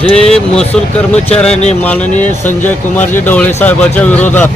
जे महसूल कर्मचाऱ्यांनी माननीय संजय कुमारजी ढवळे साहेबाच्या विरोधात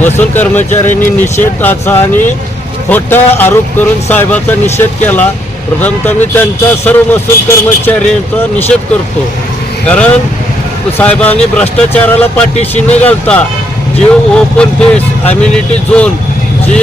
महसूल कर्मचाऱ्यांनी निषेधाचा आणि खोटा आरोप करून साहेबाचा निषेध केला. प्रथमतः मी त्यांचा सर्व महसूल कर्मचाऱ्यांचा निषेध करतो. कारण साहेबांनी भ्रष्टाचाराला पाठीशी न घालता जे ओपन फेस अम्युनिटी झोन जे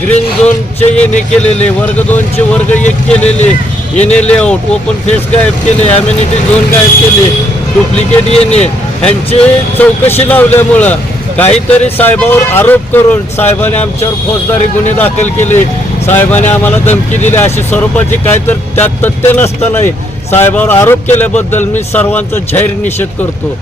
ग्रीन झोनचे येणे केलेले वर्ग दोनचे वर्ग एक केलेले येणे लेआउट ओपन फेस गायब केले अम्युनिटी झोन गायब केले डुप्लिकेट येणे. ह्यांची चौकशी लावल्यामुळं काहीतरी साहेबावर आरोप करून साहेबांनी आमच्यावर फौजदारी गुन्हे दाखल केले. साहेबांनी आम्हाला धमकी दिली अशी स्वरूपाची काय तर त्यात तथ्य नसतानाही साहेबावर आरोप केल्याबद्दल मी सर्वांचा जाहीर निषेध करतो.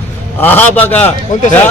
आहा बघा ह्या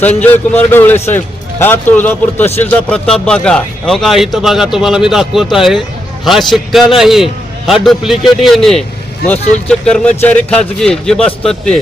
संजय कुमार ढवळे साहेब हा तुळजापूर तहसीलचा प्रताप बागा हो का इथं बघा तुम्हाला मी दाखवत आहे. हा शिक्का नाही. हा डुप्लिकेट येणे. महसूलचे कर्मचारी खाजगी जे बसतात ते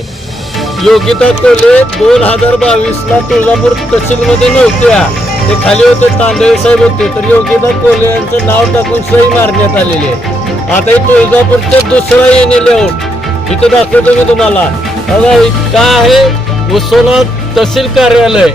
योगिता कोले दोन हजार बावीसला तुळजापूर तहसीलमध्ये नव्हत्या. ते खाली होते तांदळे साहेब होते. तर योगिता कोले यांचं नाव टाकून सही मारण्यात आलेली आहे. आता हे तुळजापूरचे दुसरा येणे लेआउट. इथं दाखवतो मी तुम्हाला. बघा का काय आहे उस्मानाबाद तहसील कार्यालय.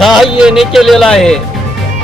हा येणे केलेला आहे.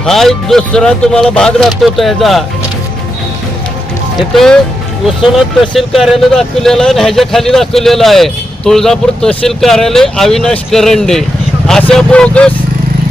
हा एक दुसरा तुम्हाला भाग दाखवतो याचा. इथं उस्मानाबाद तहसील कार्यालय दाखवलेलं आहे आणि ह्याच्या खाली दाखवलेलं आहे. तुळजापूर तहसील कार्यालय अविनाश करंडे. अशा बोगस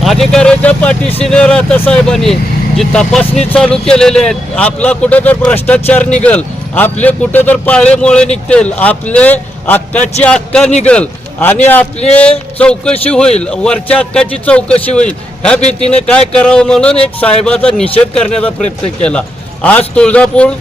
अधिकाऱ्याच्या पाठीशी न राहता साहेबांनी जी तपासणी चालू केलेली आहेत आपला कुठं तर भ्रष्टाचार निघल आपले कुठं तर पाळेमोळे निघतील आपले अक्काची अक्का निघल आणि आपली चौकशी होईल वरच्या हक्काची चौकशी होईल ह्या भीतीने काय करावं म्हणून एक साहेबाचा निषेध करण्याचा प्रयत्न केला. आज तुळजापूर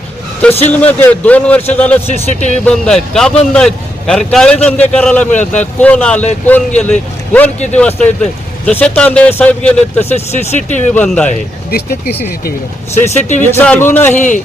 तहसीलमध्ये दोन वर्ष झालं सी सी टी व्ही बंद आहेत. का बंद आहेत? कारण काळे धंदे करायला मिळत नाहीत कोण आले कोण गेले कोण किती वाजता येते जसे तांदळे साहेब गेले तसे सी सी टी व्ही बंद आहे दिसतेत की? सीसीटीव्ही चालू नाही.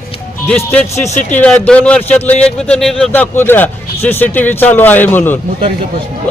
दिसते सीसीटीव्ही आहे. दोन वर्षातलं एक बी तर निर्णय दाखवू द्या. सीसीटीव्ही चालू आहे म्हणून. मुतारीचा प्रश्न.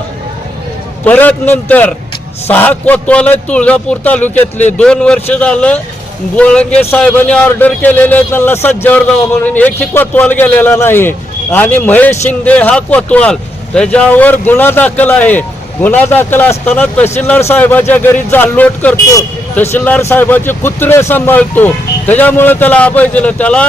परत नंतर सहा कोतवाल तुळजापूर तालुक्यातले. दोन वर्ष झालं गोळंगे साहेबांनी ऑर्डर केलेले आहेत त्यांना सज्जावर जावा म्हणून. एकही कोतवाल गेलेला नाही. आणि महेश शिंदे हा कोतवाल. त्याच्यावर गुन्हा दाखल आहे. गुन्हा दाखल असताना तहसीलदार साहेबाच्या घरी जाल्लोट करतो. तहसीलदार साहेबाचे कुत्रे सांभाळतो. त्याच्यामुळे त्याला अभय दिलं. त्याला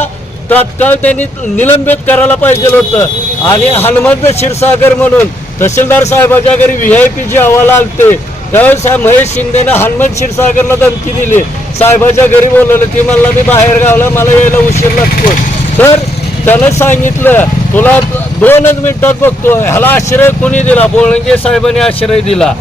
तात्काळ त्यांनी निलंबित करायला पाहिजे होतं. आणि हनुमंत क्षीरसागर म्हणून तहसीलदार साहेबाच्या घरी व्ही आय पी जी अहवाल आलते त्यावेळेस महेश शिंदेनं हनुमंत क्षीरसागरला धमकी दिली. साहेबाच्या घरी बोलवलं ती म्हणला मी बाहेर गावला मला यायला उशीर लागतो. तर त्यानं सांगितलं तुला दोनच मिनिटात बघतो. ह्याला आश्रय कोणी दिला? बोळंगे साहेबांनी आश्रय दिला.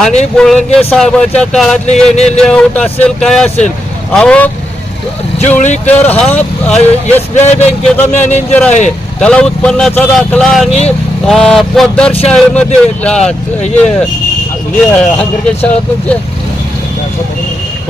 आणि बोळंगे साहेबाच्या काळातले येणे लेआउट असेल काय असेल? अहो जिवळीकर हा एस बी आय बँकेचा मॅनेजर आहे. त्याला उत्पन्नाचा दाखला आणि पोद्दार शाळेमध्ये अ, हे शाळा कोणती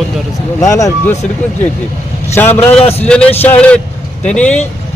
नाही नाही दुसरी कोणती होती? शामराज असलेले शाळेत त्यांनी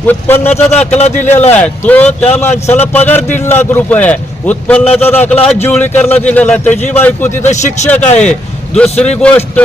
उत्पन्नाचा दाखला दिलेला आहे. तो त्या माणसाला पगार दीड लाख रुपये आहे. उत्पन्नाचा दाखला हा जिवळीकरला दिलेला आहे. त्याची बायको तिथं शिक्षक आहे. दुसरी गोष्ट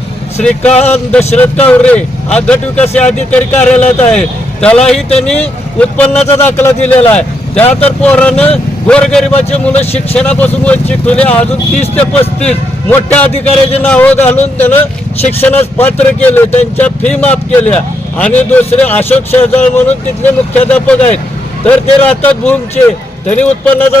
श्रीकांत दशरथ कावरे हा गट विकास अधिकारी कार्यालयात आहे. त्यालाही त्यांनी उत्पन्नाचा दाखला दिलेला आहे. त्या तर पोरानं गोरगरिबाचे मुलं शिक्षणापासून वंचित होते अजून तीस ते पस्तीस. मोठ्या अधिकाऱ्याची नावं घालून त्यानं शिक्षणास पात्र केले त्यांच्या फी माफ केल्या. आणि दुसरे अशोक शेजाळ म्हणून तिथले मुख्याध्यापक आहेत. तर ते राहतात भूमचे. त्यांनी उत्पन्नाचा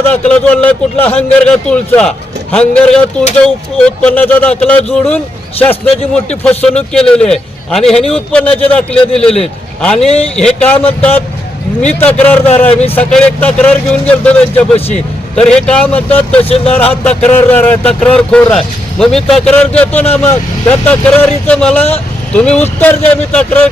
दाखला जोडलाय कुठला? हंगरगा तुळचा. हंगरगा तुळचा उप- उत्पन्नाचा दाखला जोडून शासनाची मोठी फसवणूक केलेली आहे. आणि ह्यांनी उत्पन्नाचे दाखले दिलेले आहेत. आणि हे का म्हणतात? मी तक्रारदार आहे. मी सकाळी एक तक्रार घेऊन गेलतो त्यांच्यापाशी. तर हे का म्हणतात? तहसीलदार हा तक्रारदार आहे तक्रारखोर आहे. मग मी तक्रार देतो ना मग. त्या तक्रारीचं मला तुम्ही उत्तर द्या. मी तक्रार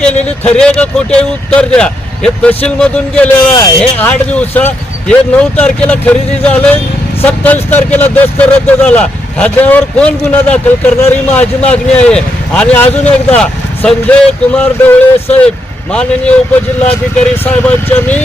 केलेली खरी आहे का खोटी आहे उत्तर द्या. हे तहसीलमधून गेलेलं आहे. हे आठ दिवसा हे नऊ तारखेला खरेदी झालं सत्तावीस तारखेला दस्त रद्द झाला. खाद्यावर कोण गुन्हा दाखल करणार ही माझी मागणी आहे. आणि अजून एकदा संजय कुमार डवळे साहेब माननीय उपजिल्हाधिकारी साहेबांच्या मी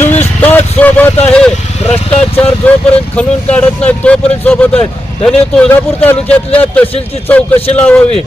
चोवीस तास सोबत आहे. भ्रष्टाचार जोपर्यंत खणून काढत नाही तोपर्यंत सोबत आहेत. त्याने तुळजापूर तालुक्यातल्या तहसीलची चौकशी लावावी.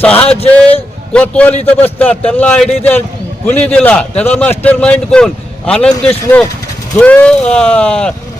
सहा जे कोतवाल इथं बसतात त्यांना आय डी द्या कुणी दिला. त्याचा मास्टर माइंड कोण? आनंद देशमुख. जो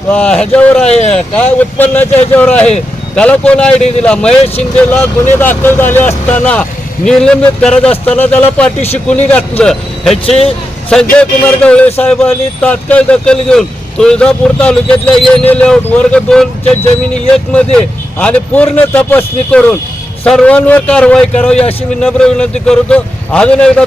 ह्याच्यावर आहे काय उत्पन्नाच्या ह्याच्यावर आहे त्याला कोण आय डी दिला? महेश शिंदेला गुन्हे दाखल झाले असताना निलंबित करत असताना त्याला पाठीशी कुणी घातलं? ह्याची संजय कुमार गवळे साहेबांनी तात्काळ दखल घेऊन तुळजापूर तालुक्यातल्या येणे लेआउट वर्ग दोनच्या जमिनी एकमध्ये आणि पूर्ण तपासणी करून सर्वांवर कारवाई करावी अशी मी नम्र विनंती करतो. अजून एकदा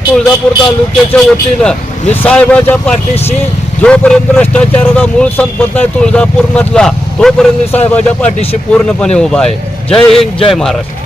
तुळजापूर तालुक्याच्या वतीनं मी साहेबाच्या पाठीशी जोपर्यंत भ्रष्टाचाराचा मूळ संपत नाही तुळजापूरमधला तोपर्यंत मी साहेबाच्या पाठीशी पूर्णपणे उभा आहे. जय हिंद जय महाराष्ट्र.